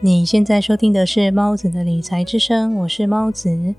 你现在收听的是猫子的理财之声，我是猫子，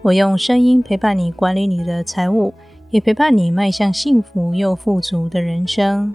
我用声音陪伴你管理你的财务，也陪伴你迈向幸福又富足的人生。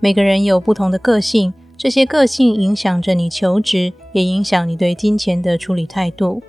每个人有不同的个性，这些个性影响着你求职，也影响你对金钱的处理态度。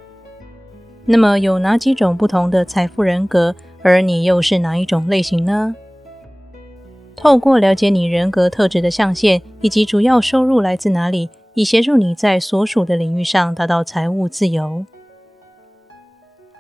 那么，有哪几种不同的财富人格？而你又是哪一种类型呢？透过了解你人格特质的象限，以及主要收入来自哪里。以协助你在所属的领域上达到财务自由。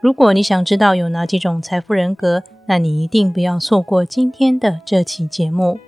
如果你想知道有哪几种财富人格，那你一定不要错过今天的这期节目。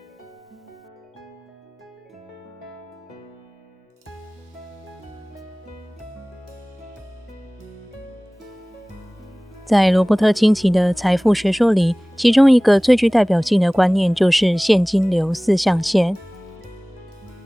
在罗伯特清崎的财富学说里，其中一个最具代表性的观念就是现金流四象限。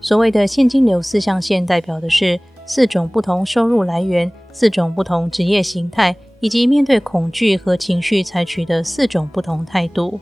所谓的现金流四象限，代表的是四种不同收入来源、四种不同职业形态，以及面对恐惧和情绪采取的四种不同态度。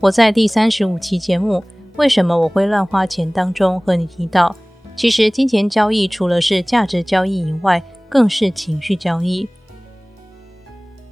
我在第三十五期节目《为什么我会乱花钱》当中和你提到，其实金钱交易除了是价值交易以外，更是情绪交易。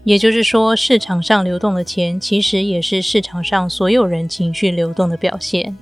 也就是说，市场上流动的钱，其实也是市场上所有人情绪流动的表现。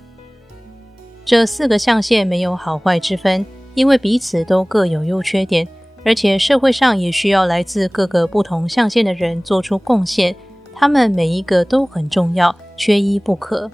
这四个象限没有好坏之分，因为彼此都各有优缺点，而且社会上也需要来自各个不同象限的人做出贡献，他们每一个都很重要，缺一不可。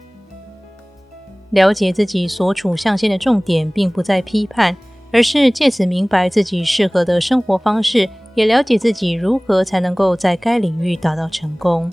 了解自己所处象限的重点，并不在批判，而是借此明白自己适合的生活方式，也了解自己如何才能够在该领域达到成功。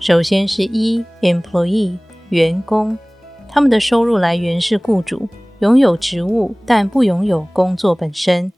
首先是一 employee 员工。他们的收入来源是雇主拥有职务，但不拥有工作本身。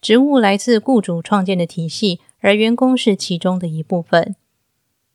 职务来自雇主创建的体系，而员工是其中的一部分。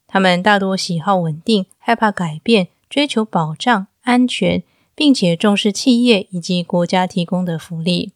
他们大多喜好稳定，害怕改变，追求保障、安全，并且重视企业以及国家提供的福利。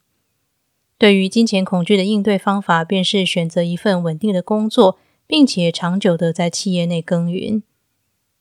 对于金钱恐惧的应对方法，便是选择一份稳定的工作，并且长久的在企业内耕耘。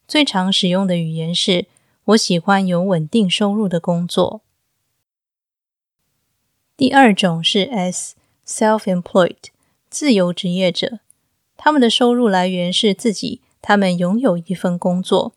最常使用的语言是。我喜欢有稳定收入的工作。第二种是 S，self-employed，自由职业者。他们的收入来源是自己，他们拥有一份工作。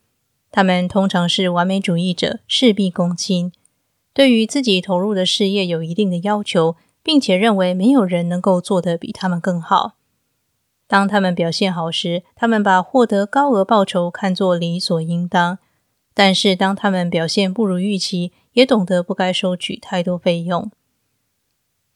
他们通常是完美主义者，事必躬亲，对于自己投入的事业有一定的要求，并且认为没有人能够做得比他们更好。当他们表现好时，他们把获得高额报酬看作理所应当。但是，当他们表现不如预期，也懂得不该收取太多费用。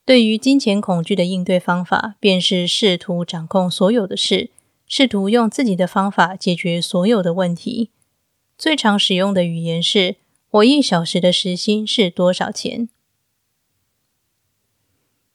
对于金钱恐惧的应对方法，便是试图掌控所有的事，试图用自己的方法解决所有的问题。最常使用的语言是：“我一小时的时薪是多少钱？”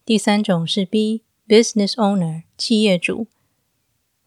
第三种是 B，business owner，企业主。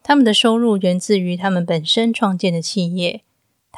他们的收入源自于他们本身创建的企业。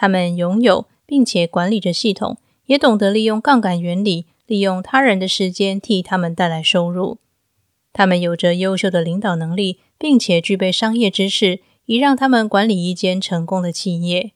他们拥有并且管理着系统，也懂得利用杠杆原理，利用他人的时间替他们带来收入。他们有着优秀的领导能力，并且具备商业知识，以让他们管理一间成功的企业。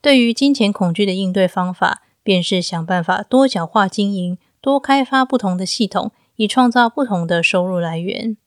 对于金钱恐惧的应对方法，便是想办法多角化经营，多开发不同的系统，以创造不同的收入来源。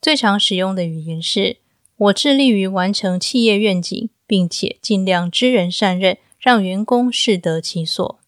最常使用的语言是：“我致力于完成企业愿景。”并且尽量知人善任，让员工适得其所。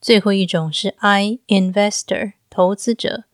最后一种是 I investor 投资者，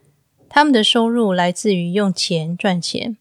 他们的收入来自于用钱赚钱。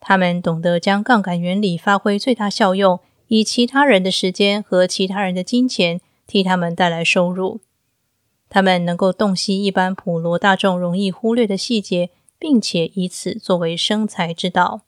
他们懂得将杠杆原理发挥最大效用，以其他人的时间和其他人的金钱替他们带来收入。他们能够洞悉一般普罗大众容易忽略的细节，并且以此作为生财之道。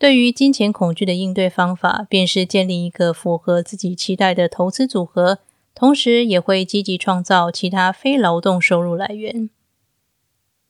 对于金钱恐惧的应对方法，便是建立一个符合自己期待的投资组合，同时也会积极创造其他非劳动收入来源。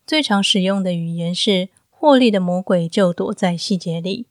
最常使用的语言是：“获利的魔鬼就躲在细节里。”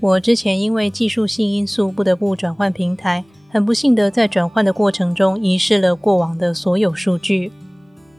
我之前因为技术性因素不得不转换平台，很不幸的在转换的过程中遗失了过往的所有数据，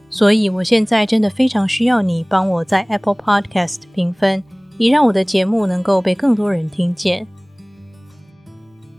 所以我现在真的非常需要你帮我在 Apple Podcast 评分，以让我的节目能够被更多人听见。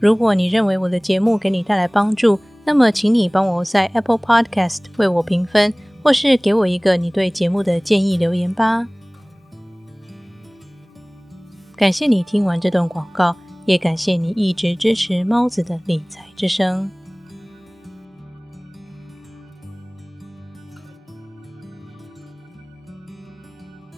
如果你认为我的节目给你带来帮助，那么请你帮我在 Apple Podcast 为我评分，或是给我一个你对节目的建议留言吧。感谢你听完这段广告，也感谢你一直支持猫子的理财之声。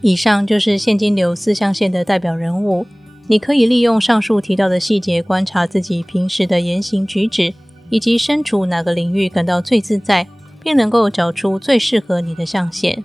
以上就是现金流四象限的代表人物。你可以利用上述提到的细节，观察自己平时的言行举止，以及身处哪个领域感到最自在，便能够找出最适合你的象限。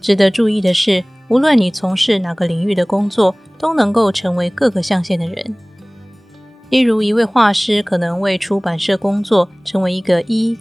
值得注意的是，无论你从事哪个领域的工作，都能够成为各个象限的人。例如，一位画师可能为出版社工作，成为一个一；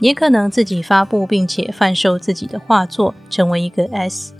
也可能自己发布并且贩售自己的画作，成为一个 S；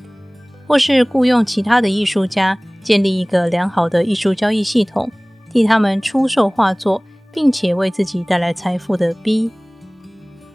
或是雇佣其他的艺术家。建立一个良好的艺术交易系统，替他们出售画作，并且为自己带来财富的 B，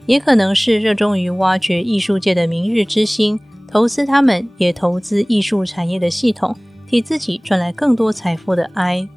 也可能是热衷于挖掘艺术界的明日之星，投资他们，也投资艺术产业的系统，替自己赚来更多财富的 I。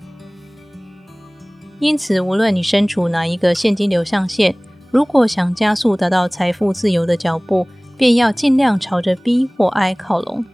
因此，无论你身处哪一个现金流象限，如果想加速达到财富自由的脚步，便要尽量朝着 B 或 I 靠拢。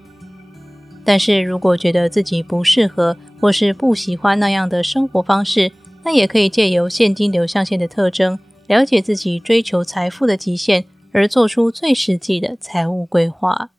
但是如果觉得自己不适合或是不喜欢那样的生活方式，那也可以借由现金流象限的特征，了解自己追求财富的极限，而做出最实际的财务规划。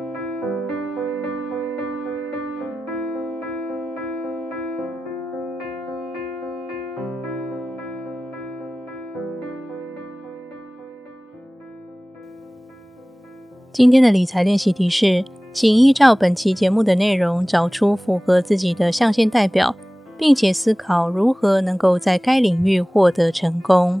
今天的理财练习题是，请依照本期节目的内容，找出符合自己的象限代表，并且思考如何能够在该领域获得成功。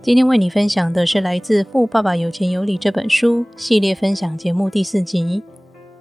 今天为你分享的是来自《富爸爸有钱有理》这本书系列分享节目第四集。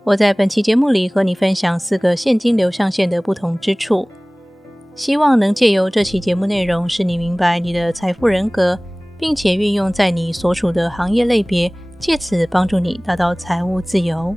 我在本期节目里和你分享四个现金流上限的不同之处，希望能借由这期节目内容，使你明白你的财富人格，并且运用在你所处的行业类别，借此帮助你达到财务自由。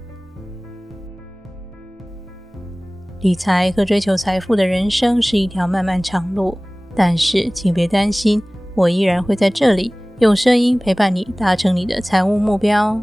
理财和追求财富的人生是一条漫漫长路，但是请别担心，我依然会在这里用声音陪伴你，达成你的财务目标。